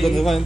Ganun.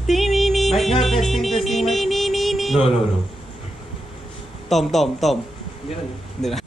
Mic. No, no, no. Tom, Tom, Tom. Hindi na.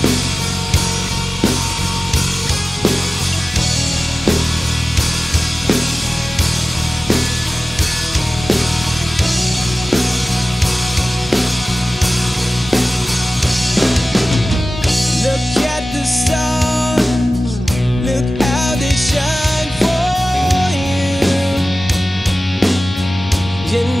Virgin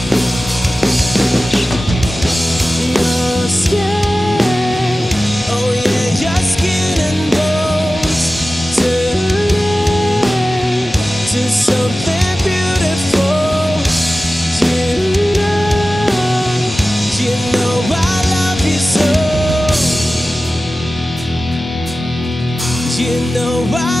You know I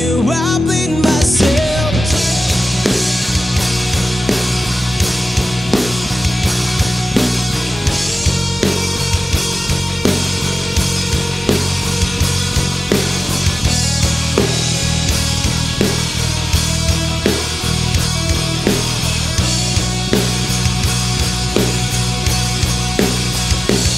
you, I bleed my